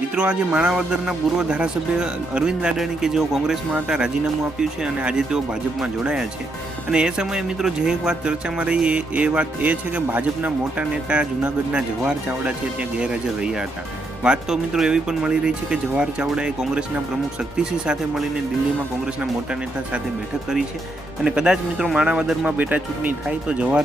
મિત્રો, આજે માણાવદરના પૂર્વ ધારાસભ્ય અરવિંદ લાડાણી કે જેઓ કોંગ્રેસમાં હતા, રાજીનામું આપ્યું છે અને આજે તેઓ ભાજપમાં જોડાયા છે. અને એ સમયે મિત્રો, જે એક વાત ચર્ચામાં રહી, એ વાત એ છે કે ભાજપના મોટા નેતા જૂનાગઢના જવાહર ચાવડા છે, ત્યાં ગેરહાજર રહ્યા હતા. વાત તો મિત્રો એવી પણ મળી રહી છે કે જવાહર ચાવડાએ કોંગ્રેસના પ્રમુખ શક્તિસિંહ સાથે મળીને દિલ્હીમાં કોંગ્રેસના મોટા નેતા સાથે બેઠક કરી છે. અને કદાચ મિત્રો, માણાવદરમાં પેટા ચૂંટણી થાય તો જવાહર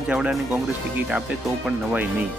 ચાવડાને કોંગ્રેસ ટિકિટ આપે તો પણ નવાય નહીં.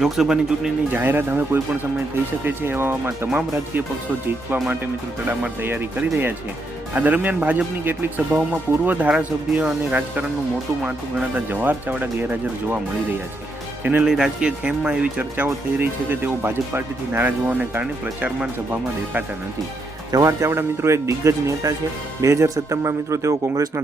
લોકસભાની ચૂંટણીની જાહેરાત હવે કોઈ પણ સમયે થઈ શકે છે એવામાં તમામ રાજકીય પક્ષો જીતવા માટે મિત્રો તડામાર તૈયારી કરી રહ્યા છે. આ દરમિયાન ભાજપની કેટલીક સભાઓમાં પૂર્વ ધારાસભ્ય અને રાજકારણનું મોટું માથું ગણાતા જવાહર ચાવડા ગેરહાજર જોવા મળી રહ્યા છે. જેને લઈ રાજકીય ખેમમાં એવી ચર્ચાઓ થઈ રહી છે કે તેઓ ભાજપ પાર્ટીથી નારાજ હોવાને કારણે પ્રચારમાં સભામાં દેખાતા નથી. જવાહર ચાવડા મિત્રો એક દિગ્ગજ નેતા છે. બે હજાર સત્તરમાં મિત્રો તેઓ કોંગ્રેસના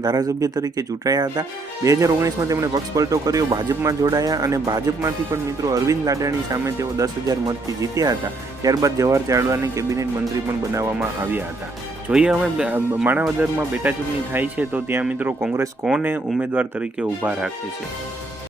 ધારાસભ્ય તરીકે ચૂંટાયા હતા. બે હજાર ઓગણીસમાં તેમણે પક્ષ પલટો કર્યો, ભાજપમાં જોડાયા અને ભાજપમાંથી પણ મિત્રો અરવિંદ લાડાણી સામે તેઓ દસ હજાર મતથી જીત્યા હતા. ત્યારબાદ જવાહર ચાવડાને કેબિનેટ મંત્રી પણ બનાવવામાં આવ્યા હતા. જોઈએ હવે માણાવદરમાં પેટા ચૂંટણી થાય છે તો ત્યાં મિત્રો કોંગ્રેસ કોને ઉમેદવાર તરીકે ઊભા રાખે છે?